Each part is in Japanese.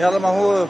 يلا ما هو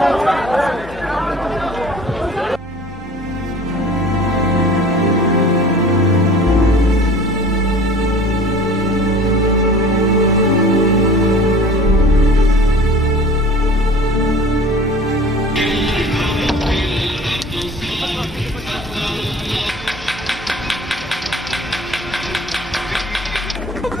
Come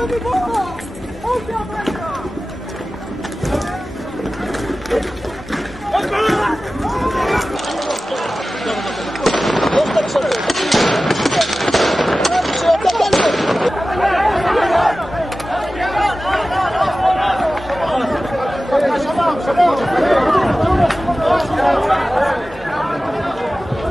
on, come on.